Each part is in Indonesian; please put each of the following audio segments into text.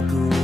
lagu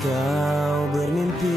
kau bermimpi.